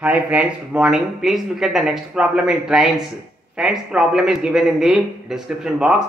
Hi friends, good morning. Please look at the next problem in trains. Friends, problem is given in the description box.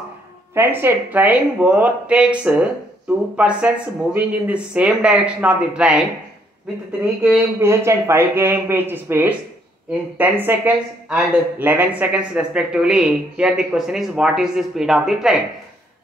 Friends, a train overtakes two persons moving in the same direction of the train with 3 kmph and 5 kmph speeds in 10 seconds and 11 seconds respectively. Here the question is what is the speed of the train?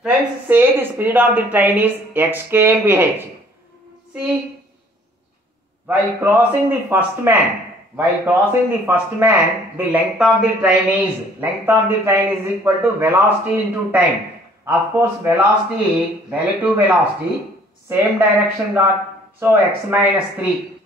Friends, say the speed of the train is x kmph. See, while crossing the first man, while crossing the first man, the length of the train is, length of the train is equal to velocity into time. Of course, velocity, relative velocity, same direction got, so x minus 3.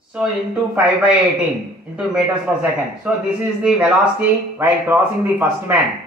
So into 5 by 18 into meters per second. So this is the velocity while crossing the first man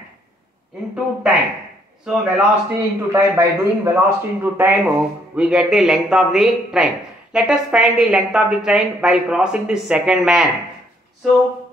into time. So velocity into time, by doing velocity into time, we get the length of the train. Let us find the length of the train while crossing the second man. So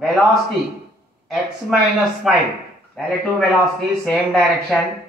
velocity x minus 5, relative velocity same direction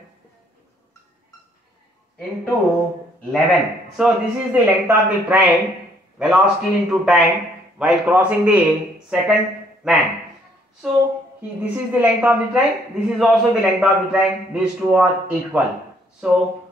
into 11. So this is the length of the train, velocity into time while crossing the second man. So this is the length of the train, this is also the length of the train, these two are equal. So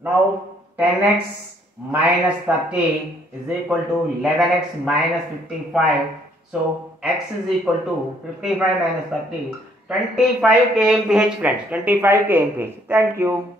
now 10x minus 30 is equal to 11x minus 55. So x is equal to 55 minus 30, 25 kmph friends, 25 kmph. Thank you.